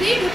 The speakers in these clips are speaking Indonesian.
Yuk.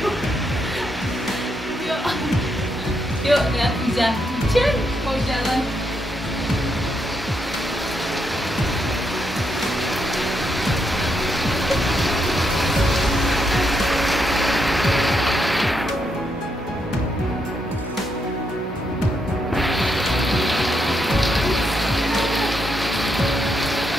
Yuk lihat hujan. Hujan mau jalan.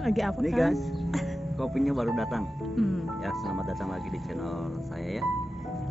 Lagi apa Nih guys, kopinya baru datang. Hmm. Ya, selamat datang lagi di channel saya ya.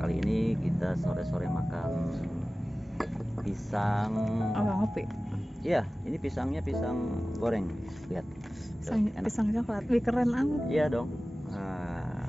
Kali ini kita sore-sore makan pisang. Apa ngopi? Iya, ini pisangnya pisang goreng. Lihat. Pisang, Enak. pisang coklat. Wih keren amat. Iya dong. Ah,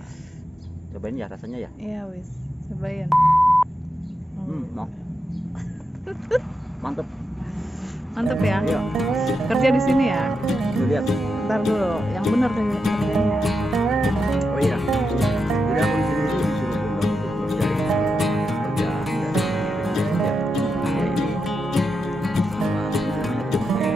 cobain ya rasanya ya. Iya wis. Cobain. Hmm, no. Mantep. Mantep ya. Iya. Kerja di sini ya. Lihat. Ntar dulu. Yang benar nih.